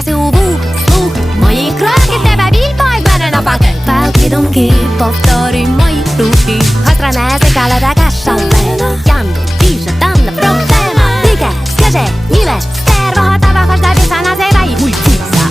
Даси у вух, слух, мої кроки, тебе біль мене навпаки. Палки думки, повторюй мої рухи. Гостра незика, але така шалена. Янду, більше там не проблема. Дике, скажи, німе, стерва готова, хоч до біса називай. Гультіса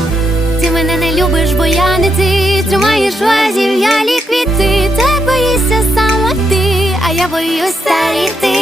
Ти мене не любиш, бо я не ти. Тримаєш вазів, я ліквіти Ти боїшся саме ти, а я боюсь старіти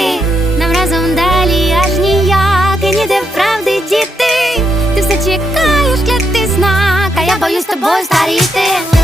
як ти знак А я боюсь тобою старіти